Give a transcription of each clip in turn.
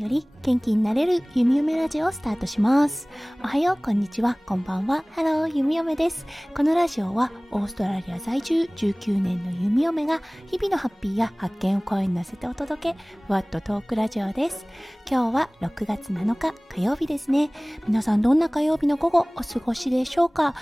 より元気になれるゆみおめラジオをスタートします。おはようこんにちは。こんばんは。ハローゆみおめです。このラジオはオーストラリア在住19年のゆみおめが日々のハッピーや発見を声に乗せてお届けふわっとトークラジオです。今日は6月7日火曜日ですね。皆さんどんな火曜日の午後お過ごしでしょうか？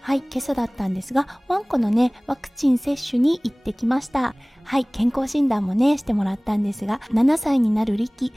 はい、今朝だったんですが、ワンコのね、ワクチン接種に行ってきました。はい、健康診断もね、してもらったんですが、7歳になる力、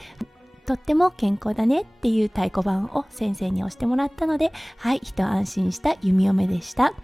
とっても健康だねっていう太鼓判を先生に押してもらったので、はい、一安心した弓嫁でした。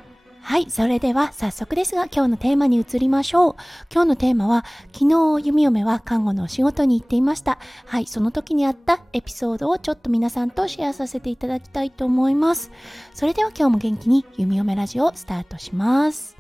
はい、それでは早速ですが今日のテーマに移りましょう。今日のテーマは昨日弓嫁は看護のお仕事に行っていました。はい、その時にあったエピソードをちょっと皆さんとシェアさせていただきたいと思います。それでは今日も元気に弓嫁ラジオをスタートします。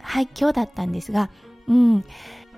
はい、今日だったんですが、うん、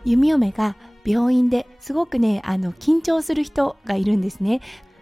弓嫁が病院ですごくね、あの緊張する人がいるんですね。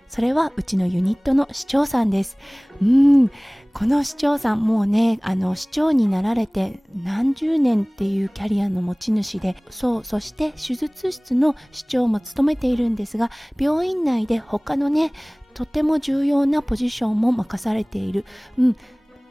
それはうちのユニットの市長さんです。うん、この市長さんもうね、あの市長になられて何十年っていうキャリアの持ち主で、そう、そして手術室の市長も務めているんですが、病院内で他のね、とても重要なポジションも任されている。うん、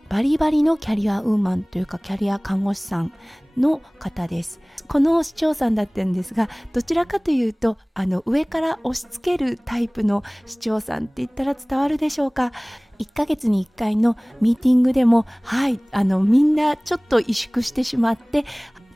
バリバリのキャリアウーマンというかキャリア看護師さんの方です。この市長さんだったんですがどちらかというとあの上から押し付けるタイプの市長さんって言ったら伝わるでしょうか？1ヶ月に1回のミーティングでもはいあのみんなちょっと萎縮してしまって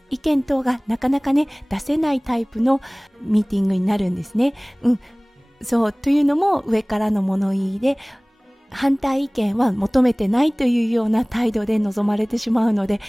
意見等がなかなかね出せないタイプのミーティングになるんですね。うん、そうというのも上からの物言いで反対意見は求めてないというような態度で臨まれてしまうので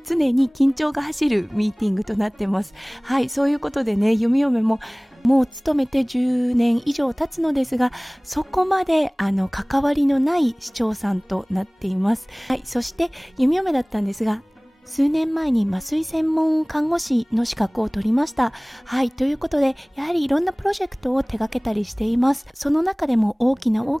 常に緊張が走るミーティングとなってます。はいそういうことでね弓嫁ももう勤めて10年以上経つのですがそこまであの関わりのない市長さんとなっています。はいそして弓嫁だったんですが数年前に麻酔専門看護師の資格を取りました。はい、ということで、やはりいろんなプロジェクトを手掛けたりしています。その中でも大きな大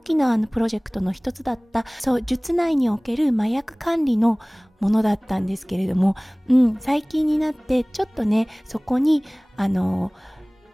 きなプロジェクトの一つだった、そう、術内における麻薬管理のものだったんですけれども、うん、最近になってちょっとね、そこに、あの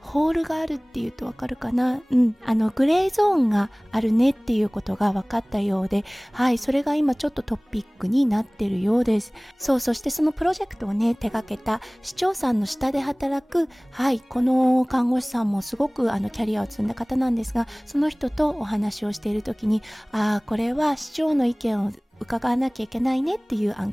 ホールがあるっていうとわかるかな？うん、あのグレーゾーンがあるねっていうことが分かったようで、はい、それが今ちょっとトピックになってるようです。そう、そしてそのプロジェクトをね、手掛けた市長さんの下で働く、はい、この看護師さんもすごくあのキャリアを積んだ方なんですが、その人とお話をしている時に、ああ、これは市長の意見を伺わなきゃいけないねっていう案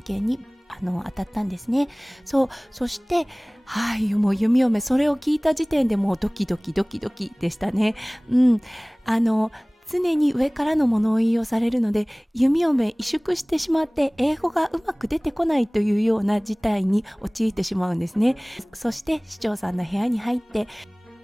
件にあの当たったんですね。そうそしてはいもう弓嫁それを聞いた時点でもうドキドキドキドキでしたね。うんあの常に上からの物言いをされるので弓嫁萎縮してしまって英語がうまく出てこないというような事態に陥ってしまうんですねそして市長さんの部屋に入って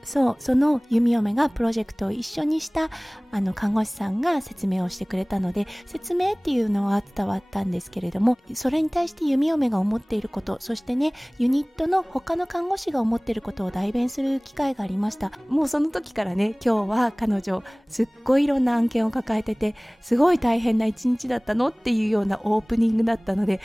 そうその弓嫁がプロジェクトを一緒にしたあの看護師さんが説明をしてくれたので説明っていうのは伝わったんですけれどもそれに対して弓嫁が思っていることそしてねユニットの他の看護師が思っていることを代弁する機会がありました。もうその時からね今日は彼女すっごいいろんな案件を抱えててすごい大変な一日だったのっていうようなオープニングだったので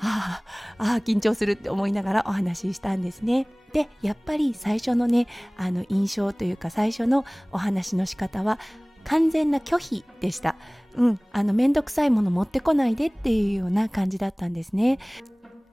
ああ緊張するって思いながらお話ししたんですね。でやっぱり最初のねあの印象というか最初のお話の仕方は完全な拒否でした。うん、あの面倒くさいもの持ってこないでっていうような感じだったんですね。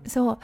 そう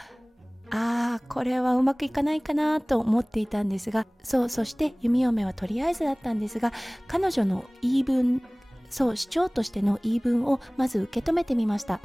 ああこれはうまくいかないかなと思っていたんですがそうそして弓嫁はとりあえずだったんですが彼女の言い分そう市長としての言い分をまず受け止めてみました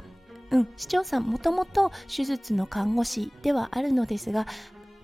うん、市長さんもともと手術の看護師ではあるのですが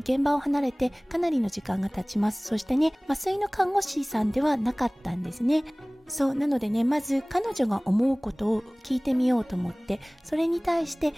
現場を離れてかなりの時間が経ちます。そしてね麻酔の看護師さんではなかったんですね。そうなのでねまず彼女が思うことを聞いてみようと思ってそれに対して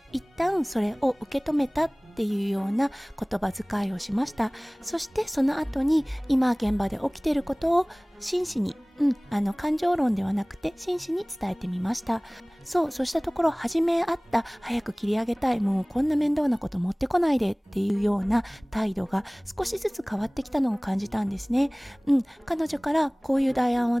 一旦それを受け止めたっていうような言葉遣いをしました。そしてその後に今現場で起きていることを真摯に、うん、あの感情論ではなくて真摯に伝えてみました。そうそうしたところ初めあった早く切り上げたい。もうこんな面倒なこと持ってこないでっていうような態度が少しずつ変わってきたのを感じたんですね。うん。彼女からこういう代案は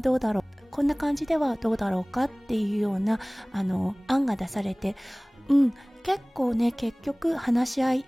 どうだろう。こんな感じではどうだろうかっていうようなあの案が出されて。うん。結構ね結局話し合い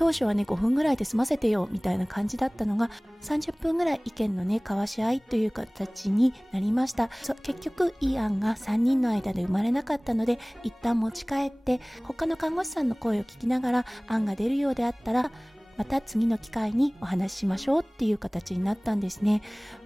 当初はね5分ぐらいで済ませてよみたいな感じだったのが30分ぐらい意見のね交わし合いという形になりました。結局いい案が3人の間で生まれなかったので一旦持ち帰って他の看護師さんの声を聞きながら案が出るようであったらまた次の機会にお話ししましょうっていう形になったんですね。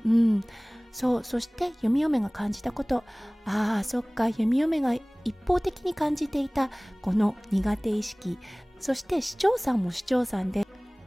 うん。そうそして弓嫁が感じたこと。ああそっか弓嫁が一方的に感じていたこの苦手意識。そして市長さんも市長さんで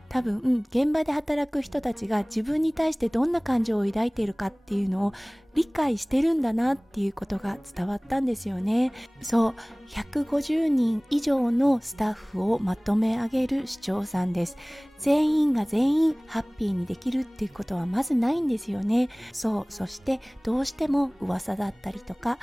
多分、現場で働く人たちが自分に対してどんな感情を抱いているかっていうのを理解してるんだなっていうことが伝わったんですよね。そう150人以上のスタッフをまとめ上げる市長さんです。全員が全員ハッピーにできるっていうことはまずないんですよね。そうそしてどうしても噂だったりとか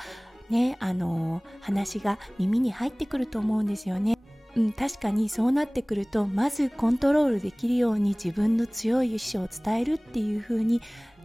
ねあのー、話が耳に入ってくると思うんですよね。うん、確かにそうなってくるとまずコントロールできるように自分の強い意志を伝えるっていう風に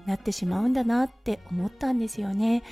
なってしまうんだなって思ったんですよね。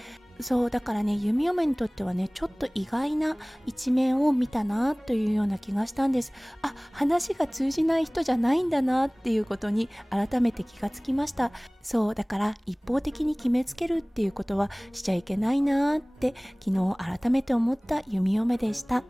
そうだからね弓嫁にとってはねちょっと意外な一面を見たなというような気がしたんです。あ話が通じない人じゃないんだなっていうことに改めて気がつきました。そうだから一方的に決めつけるっていうことはしちゃいけないなって昨日改めて思った弓嫁でした。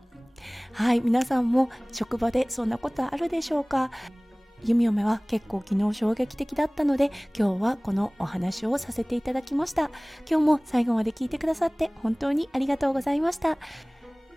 はい皆さんも職場でそんなことあるでしょうか？弓嫁は結構昨日衝撃的だったので今日はこのお話をさせていただきました。今日も最後まで聞いてくださって本当にありがとうございました。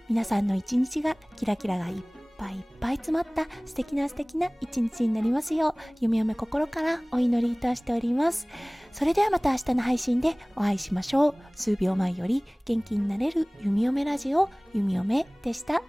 皆さんの一日がキラキラがいっぱいいっぱい詰まった素敵な素敵な一日になりますよう弓嫁心からお祈りいたしております。それではまた明日の配信でお会いしましょう。数秒前より元気になれる弓嫁ラジオ弓嫁でした。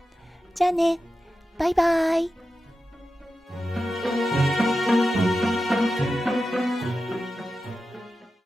じゃあね。バイバイ。